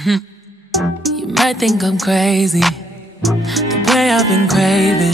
you might think I'm crazy, the way I've been craving.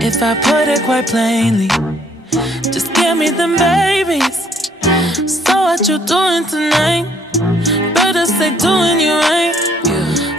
If I put it quite plainly, just give me them babies. So what you doing tonight? Better stay doing you right.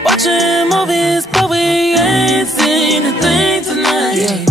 Watching movies, but we ain't seen a thing tonight.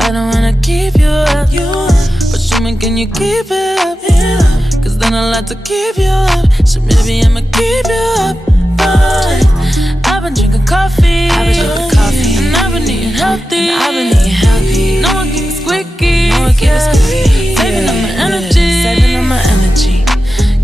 I don't wanna keep you up, but show me can you keep it up? Cause then I'll have to keep you up. So maybe I'ma keep you up. But I've been drinking coffee. I've been drinking coffee. And I've been eating healthy. And I've been eating healthy. No one keeps squeaky. No one keeps yeah. squeaky, Saving yeah, up my energy. Saving up my energy.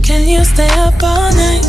Can you stay up all night?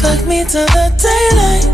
Fuck me till the daylight.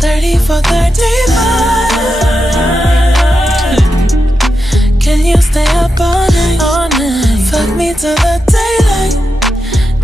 30 for 35. Can you stay up all night? All night. Fuck me till the daylight.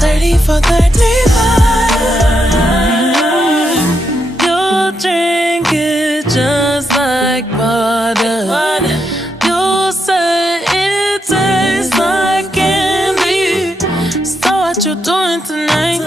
30 for 35. You drink it just like water. You say it tastes like candy. So what you doing tonight?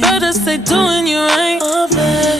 Better stay doing you right.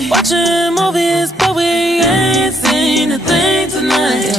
Watching movies, but we ain't seen a thing tonight.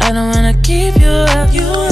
I don't wanna keep you up, but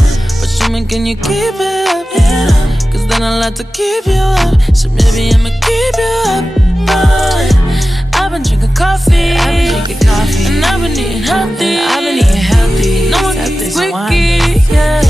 show can you keep it up? Cause then I'll have to keep you up. So maybe I'ma keep you up. But I've been drinking coffee. I've been drinking coffee. And I've been eating healthy. I've been eating healthy. No one keeps this wine. Yeah.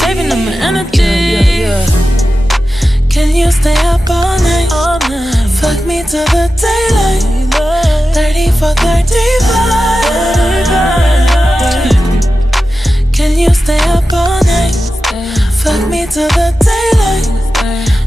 Saving up my energy. Yeah, yeah, Can you stay up all night? All night. Fuck me till the daylight. 30 for 35. Till the daylight.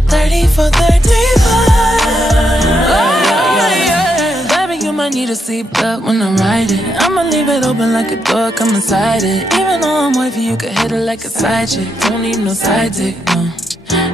30 for 35. Baby, you might need a seatbelt when I'm riding. I'ma leave it open like a door, come inside it. Even though I'm wavy, you can hit it like a side chick. Don't need no side dick, no.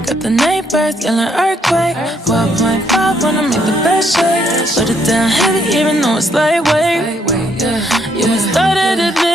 Got the neighbors yelling earthquake. 12.5 when I make the best shake. Put it down heavy, even though it's lightweight. Yeah, we started midnight.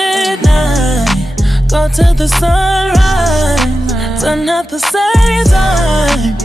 Go till the sunrise. Done at the same time.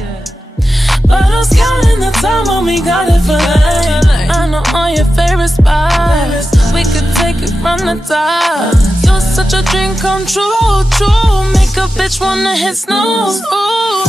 But who's counting the time when we got it for life? I know all your favorite spots. We could take it from the top. You're such a dream come true, true. Make a bitch wanna hit snooze. Ooh.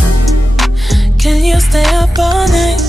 Can you stay up all night?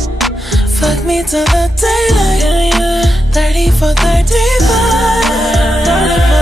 Fuck me till the daylight. 30 for 35. 30 for 35.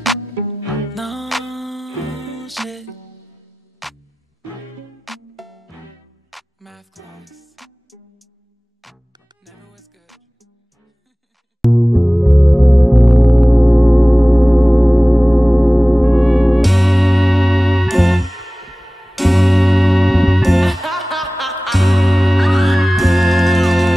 69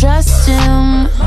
Trust him.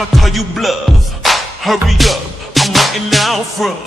I'ma call you bluff. Hurry up, I'm waiting out front.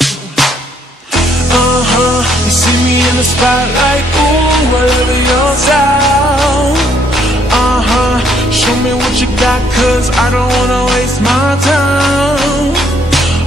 Uh huh, you see me in the spotlight, ooh, I love your style. Uh huh, show me what you got, cause I don't wanna waste my time.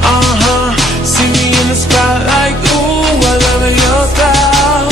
Uh huh, see me in the spotlight, ooh, I love your style.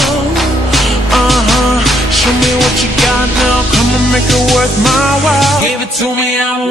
Uh huh, show me what you got now, come and make it worth my while. Give it to me, I'm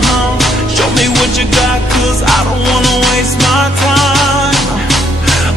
show me what you got, cause I don't wanna waste my time.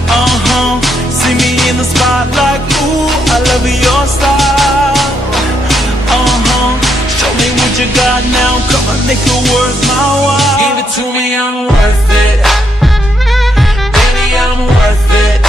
Uh-huh, see me in the spotlight, ooh, I love your style. Uh-huh, show me what you got now, come on, make it worth my while. Give it to me, I'm worth it. Baby, I'm worth it.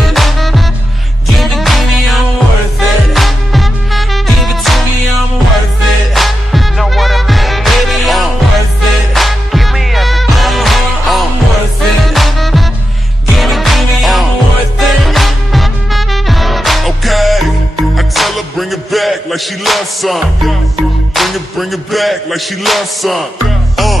Like she loves some. Bring it, bring it back like she loves some. Uh,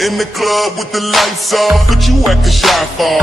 in the club with the lights off, but you acting shy for?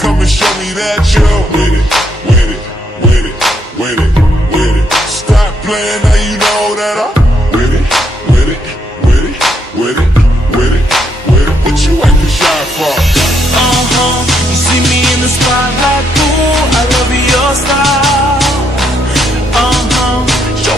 Come and show me that you're with it, with it, with it, with it, with it. Stop playing now you know that I'm with it, with it, with it, with it, with it. What you acting shy for? Uh huh. You see me in the spotlight, ooh, I love your style.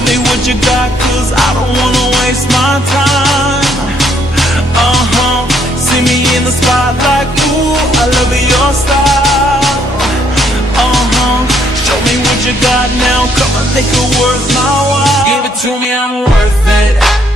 Me what you got, cause I don't wanna waste my time. Uh huh. See me in the spotlight, ooh, I love your style. Uh huh. Show me what you got now, come on, make it worth my while. Give it to me, I'm worth it.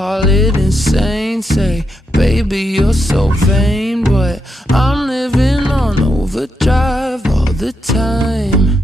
Call it insane, say, baby, you're so vain. But I'm living on overdrive all the time.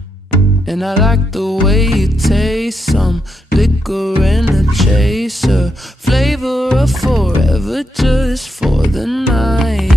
And I like the way you taste some liquor and a chaser. Flavor of forever just for the night.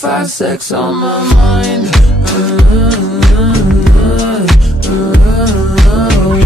Five, six on my mind.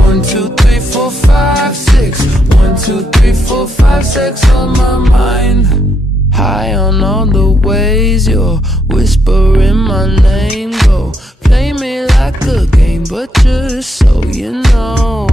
One, two, three, four, five, six. One, two, three, four, five, six on my mind. High on all the ways you're whispering my name. Go play me like a game, but just so you know.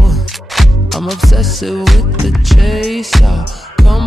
I'm obsessive with the chase. I'll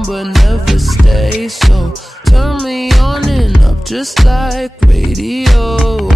but never stay. So turn me on and up just like radio.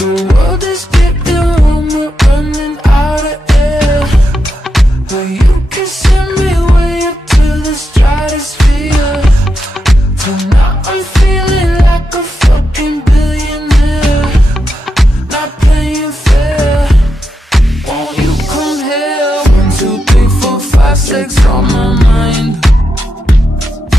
The world is getting warmer, running out of air. But you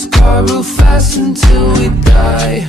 this car real fast until we die.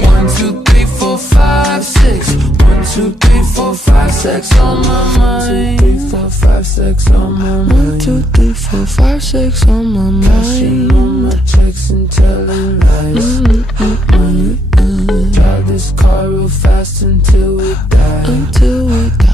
One, two, three, four, five, six. One, two, three, four, five, six on my mind. One, two, three, four, five, six on my mind. One, two, three, four, five, six on my mind. Cashing all my checks and telling lies. Mm-hmm. Drive this car real fast until we die. Until we die.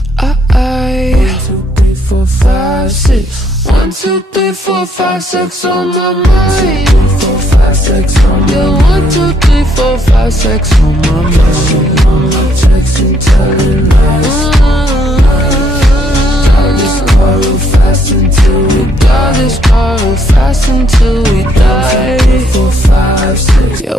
One, two, three, four, five, six. One, two, three, four, five, six on my mind. One, two, three, four, five, six on my mind. Yeah, one, two, three, four, five, six on my mind.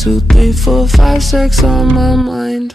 Two, three, four, five, six on my mind.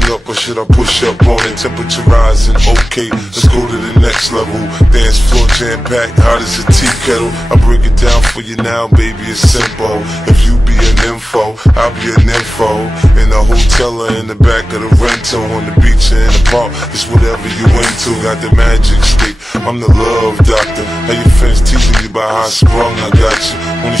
Up or should I push up on it? Temperature rising, okay, let's go to the next level. Dance floor jam packed, hot as a tea kettle. I break it down for you now, baby, it's simple. If you be an info. I'll be an info hotel or in the back of the rental, on the beach or in the park. It's whatever you into. Got the magic stick. I'm the love doctor. How your fans teasing you about how I sprung? I got you. Wanna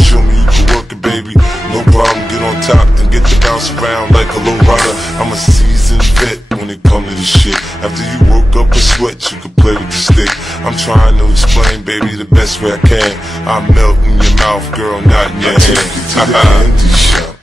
show me you can work it, baby? No problem. Get on top and get to bounce around like a low rider. I'm a seasoned vet when it come to this shit. After you work up a sweat, you can play with the stick. I'm trying to explain, baby, the best way I can. I melt in your mouth, girl, not in your I hand. take you to the candy shop.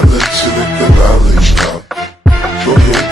I let you lick the lollipop. Go ahead,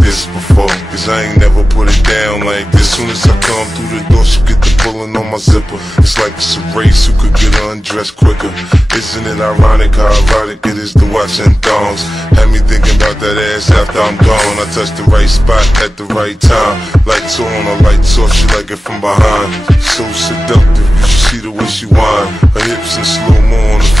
zipper. It's like it's a race who could get undressed quicker. Isn't it ironic how erotic it is to watch in thongs? Had me thinking about that ass after I'm gone. I touched the right spot at the right time. Lights on, a lights off, she like it from behind. So seductive, you should see the way she whine. Her hips in slow mo on the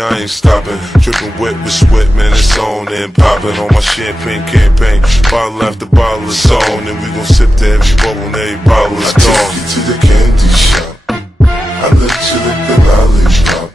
I ain't stopping. Dripping wet with sweat, man, it's on and popping on my champagne campaign. Bottle after bottle is on, and we gon' sip to every bubble and every bottle is I take gone. you to the candy shop. I let you lick the lollipop.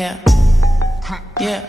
Yeah. Yeah.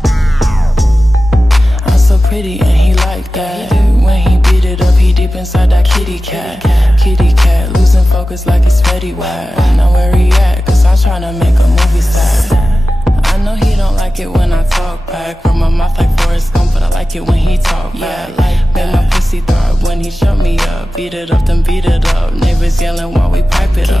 I'm so pretty and he like that. When he beat it up, he deep inside that kitty cat. Kitty cat, losing focus like it's Fetty Wap. Now where he at? Cause I'm tryna make a movie star. I know he don't like it when I talk back. From my mouth like Forrest Gump, but I like it when he talk back. Like Make my pussy throb when he shut me up. Beat it up, then beat it up. Neighbors yelling while we pipe it up.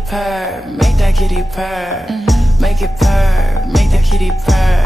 Kitty purr, make that kitty purr. Make it purr, make that kitty purr.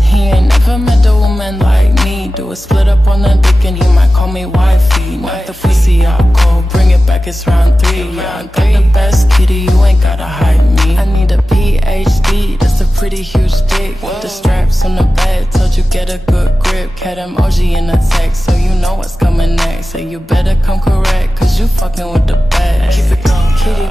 He ain't never met a woman like me. Do a split up on the dick and he might call me wifey. Knock the pussy out cold, bring it back, it's round three. Yeah, I got the best kitty, you ain't gotta hide me. I need a PhD, pretty huge dick. With the straps on the bed, told you get a good grip. Cat emoji in the text, so you know what's coming next. So you better come correct, cause you fucking with the best. Keep it going. Kitty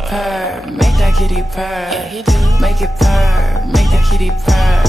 purr, make that kitty purr. Yeah, he do. Make it purr, make that kitty purr.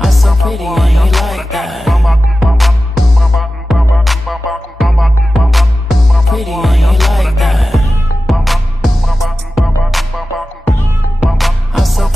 I'm so pretty and he like that.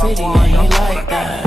Pretty and he like that.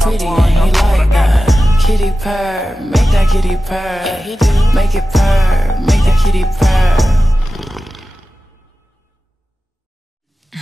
Pretty and he like that. Kitty purr, make that kitty purr. Yeah, he do. Make it purr, make that kitty purr.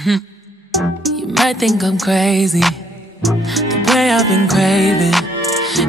You might think I'm crazy, the way I've been craving.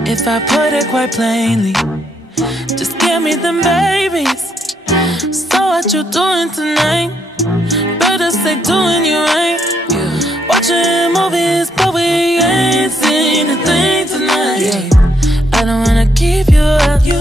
If I put it quite plainly, just give me them babies. So what you doing tonight? Better stay doing you right. Yeah. Watching movies, but we ain't seen a thing tonight. Yeah. I don't wanna keep you up, you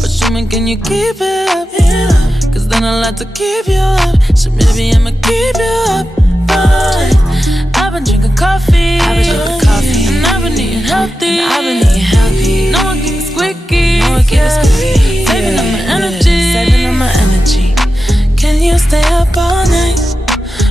but show me can you keep it up? Yeah. Cause then I'll have to keep you up. So maybe I'ma keep you up. But I've been drinking coffee, I've been drinking coffee, and I've been eating healthy, and I've been eating healthy. No one keeps squeaky, no one keeps squeaky. Saving up my energy stay up all night?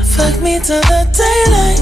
Fuck me till the daylight.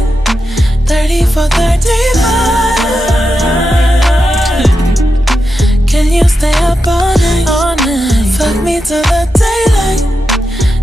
30 for 35. Can you stay up all night? All night. Fuck me till the daylight.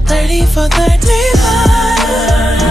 30 for 35.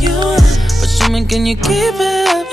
You up, but mean can you keep it up?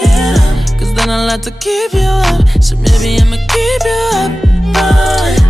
Cause then I'll have to keep you up. So maybe I'ma keep you up. Fine.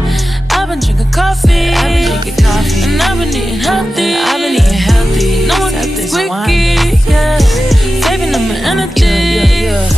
I've been drinking coffee. I've been drinking coffee. And I've been eating healthy. I've been eating healthy. No one keeps squeaky. Yeah. Saving up my energy. Yeah, yeah,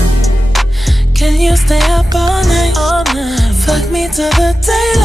Can you stay up all night? All night. Fuck me till the daylight.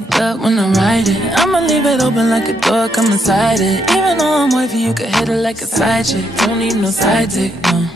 Need when I'm riding. I'ma leave it open like a door, come inside it. Even though I'm wavy, you can hit it like a side chick. Don't need no side dick, no.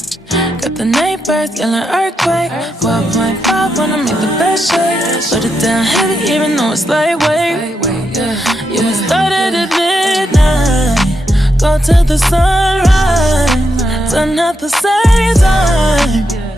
Got the neighbors yelling earthquake. 4.5 when I make the best shake. Put it down heavy, even though it's lightweight. Yeah, yeah. started at midnight. Go till the sunrise. Done at the same time.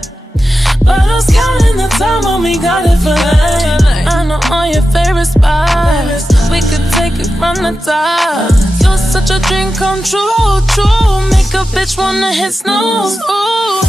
But who's counting the time when we got it for life? I know all your favorite spots. We could take it from the top. You're such a dream come true, true. Make a bitch wanna hit snooze. Ooh.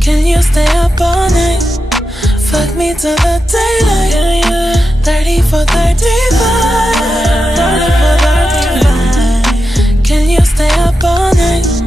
Can you stay up all night? Fuck me till the daylight. 30 for 35. 30 for 35. Can you stay up all night?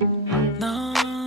No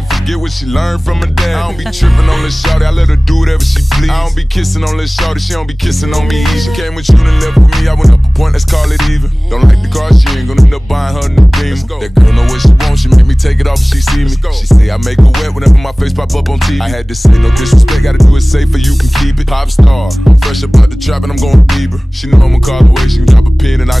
forget what she learned from her dad. I don't be tripping on this shawty, I let her do whatever she please. I don't be kissing on this shawty, she don't be kissing on me. She came with you and left with me, I went up a point, let's call it even. Don't like the car, she ain't gonna end up buying her new beamer. That girl know what she wants, she make me take it off if she see me. She say I make her wet whenever my face pop up on TV. I had to say no disrespect, gotta do it safer, you can keep it. Pop star, I'm fresh about the trap and I'm going Bieber. She know I'm gonna call away, she can drop a pin and I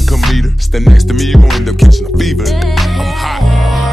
come meet her. Stand next to me, you gon' end up catching a fever. I'm hot.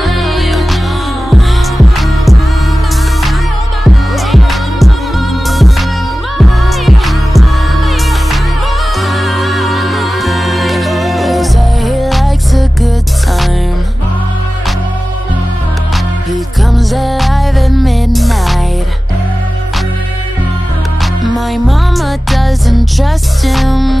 doesn't trust him.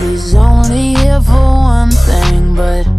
He's only here for one thing, but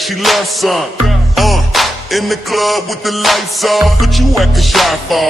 she loves some. Uh, in the club with the lights off, but you acting shy for.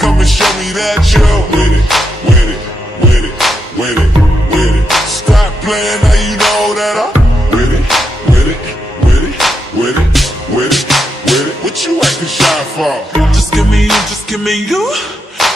Come and show me that you're with it, with it, with it, with it, with it. Stop playing now you know that I'm with it, with it, with it, with it, with it, with it. What you acting shy for? Just give me you, just give me you,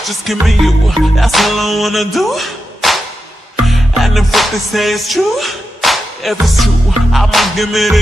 just give me you. That's all I wanna do. And if what they say is true, if it's true, I'ma give it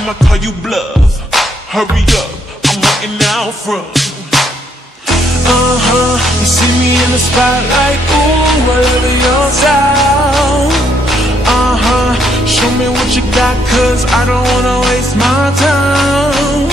I'ma call you bluff. Hurry up, I'm waiting out front. Uh huh, you see me in the spotlight, ooh, I love your style. Uh huh, show me what you got, cause I don't wanna waste my time.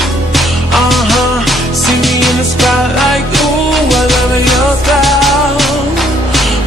Uh huh, see me in the spotlight, ooh, I love your style.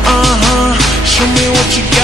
Uh huh, show me what you got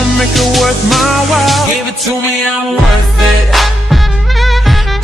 and make it worth my while. Give it to me, I'm worth it.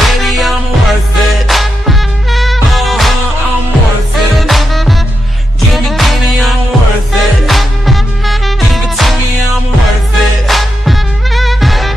Baby, I'm worth it. Uh-huh, I'm worth it. Give me, give me, I'm worth it. Give it to me, I'm worth it.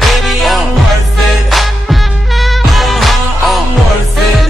Baby, I'm worth it. Uh-huh, I'm worth it.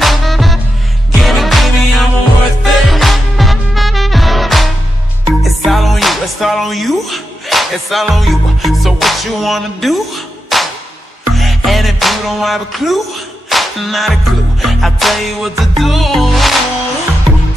Give me, give me, I'm worth it. It's all on you, it's all on you, it's all on you. So what you wanna do? And if you don't have a clue, not a clue, I'll tell you what to do.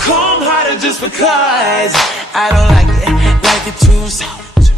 Come harder just because I don't like it, like it too soft.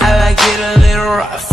I like it a little rough,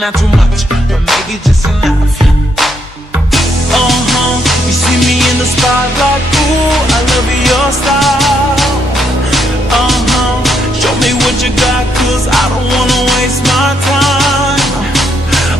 not too much, but maybe just enough. Uh-huh, you see me in the spotlight, ooh, I love your style. Uh-huh, show me what you got, cause I don't wanna waste my time.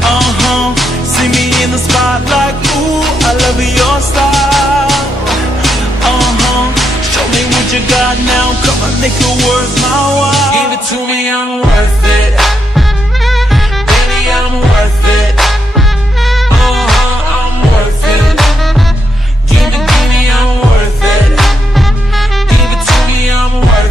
Uh-huh, see me in the spotlight, ooh, I love your style. Uh-huh, show me what you got now, come on, make it worth my while. Give it to me, I'm worth it.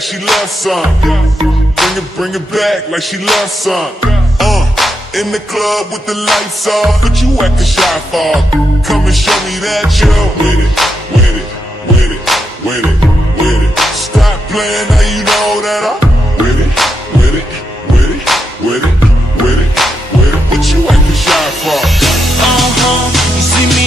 Like she loves some. Bring it, bring it back like she loves some. Uh, in the club with the lights off, but you acting shy for. Come and show me that you're with it, with it, with it, with it, with it. Stop playing now you know that I'm with it, with it, with it, with it, with it, with it. What you acting shy for? Uh-huh, you see me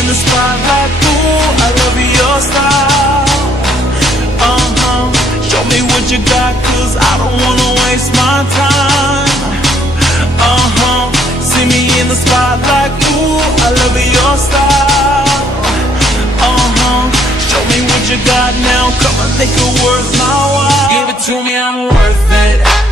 in the spotlight, ooh, I love your style. You got, cause I don't wanna waste my time. Uh-huh, see me in the spotlight, ooh, I love your style. Uh-huh, show me what you got now, come on, make it worth my while. Give it to me, I'm worth it.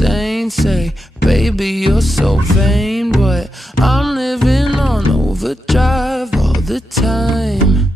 insane. Say, baby, you're so vain, but I'm living on overdrive all the time.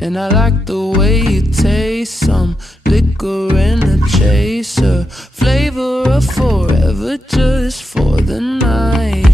And I like the way you taste some liquor and a chaser, flavor of forever just for the night.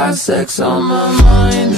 Five, six on my mind.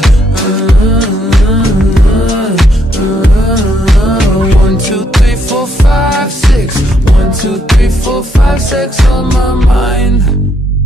One, two, three, four, five, six. One, two, three, four, five, six on my mind.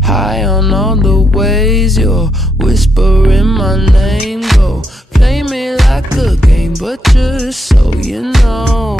High on all the ways you're whispering my name. Go play me like a game, but just so you know,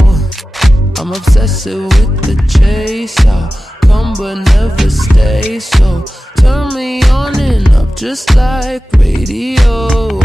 I'm obsessive with the chase. I'll come but never stay. So turn me on and up just like radio.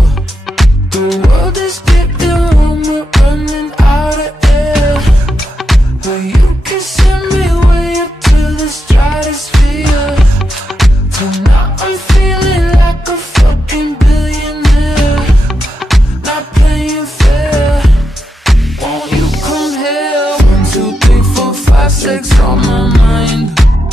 The world is getting warm, we're running out of air. But you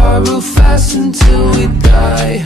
car real fast until we die.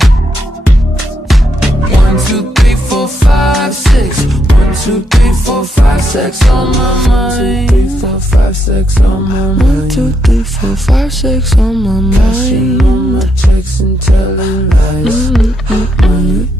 One, two, three, four, five, six. One, two, three, four, five, six on my mind. Three, four, five, six on my mind. One, two, three, four, five, six on my mind. Cashing all my checks and telling lies. Mm-hmm.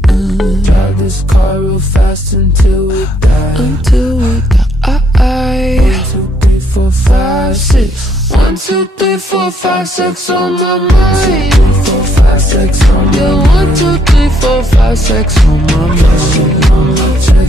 Drive this car real fast until we die. Until we die. One, two, three, four, five, six. One, two, three, four, five, six on my mind. Two, three, four, five, six on my mind. Yeah, one, two, three, four, five, six on my mind. Cashing all my checks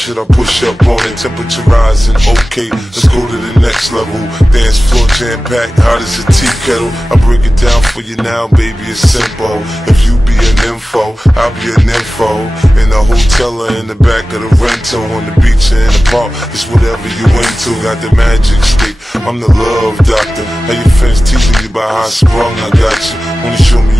should I push up on it? Temperature rising, okay, let's go to the next level. Dance floor jam packed, hot as a tea kettle. I break it down for you now, baby, it's simple. If you be an info, I'll be an info. In the hotel or in the back of the rental, on the beach or in the park, it's whatever you into. Got the magic stick, I'm the love doctor. How your friends teasing you about how I sprung, I got you. Wanna show me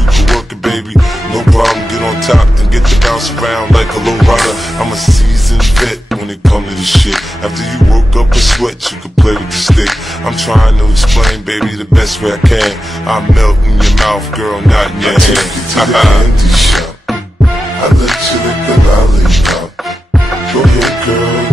you can work it, baby? No problem, get on top and get to bounce around like a low rider. I'm a seasoned vet when it come to this shit. After you work up a sweat, you can play with the stick. I'm trying to explain, baby, the best way I can. I melt in your mouth, girl, not in your I take you to the hand. candy shop. I let you lick the lollipop. Go ahead, girl,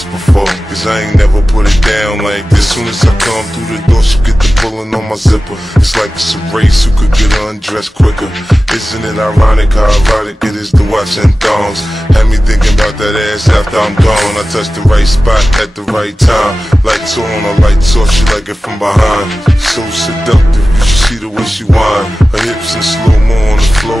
this before. Cause I ain't never put it down like this. Soon as I come through the door, she get the pulling on my zipper. It's like it's a race who could get undressed quicker. Isn't it ironic how erotic it is to watch in thongs? Had me thinking about that ass after I'm gone. I touched the right spot at the right time. Lights on, a lights off, she like it from behind. So seductive, you should see the way she whine. Her hips in slow mo on the floor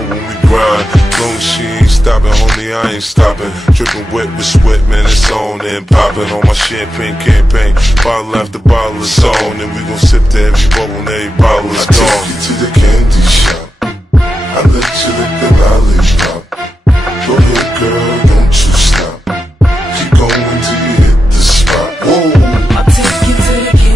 homie, I ain't stopping. Dripping wet with sweat, man, it's on and popping on my champagne campaign. Bottle after bottle is on, and we gon' sip to every bubble and every bottle is gone. I take you to the candy shop. I let you lick the lollipop.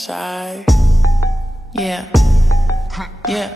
Shy. Yeah. Yeah.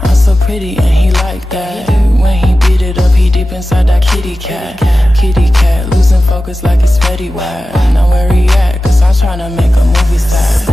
I'm so pretty and he like that. When he beat it up, he deep inside that kitty cat. Kitty cat, losing focus like it's Fetty Wap. Now where he at? Cause I'm tryna make a movie star.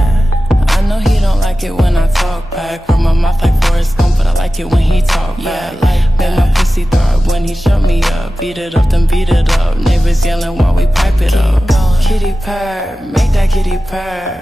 Like it when I talk back. From my mouth like Forrest Gump, but I like it when he talk back. Yeah, Like Made my pussy throb when he shut me up. Beat it up, then beat it up. Neighbors yelling while we pipe it up. Kitty purr, make that kitty purr.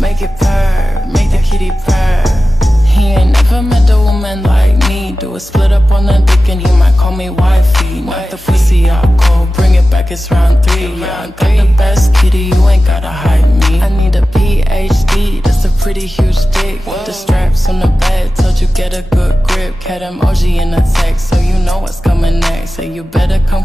Make it purr, make that kitty purr. He ain't never met a woman like me. Do a split up on the dick and he might call me wifey. Knock the pussy out cold, bring it back, it's round three. Yeah, I got the best kitty, you ain't gotta hide me. I need a PhD, that's a pretty huge dick. With the straps on the bed, told you get a good grip. Cat emoji in the text, so you know what's coming next. Say you better come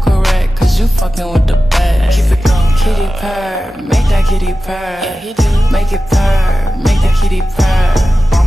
correct, cause you fucking with the best. Keep it going. Kitty purr, make that kitty purr. Yeah, he do. Make it purr, make that kitty purr.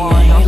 So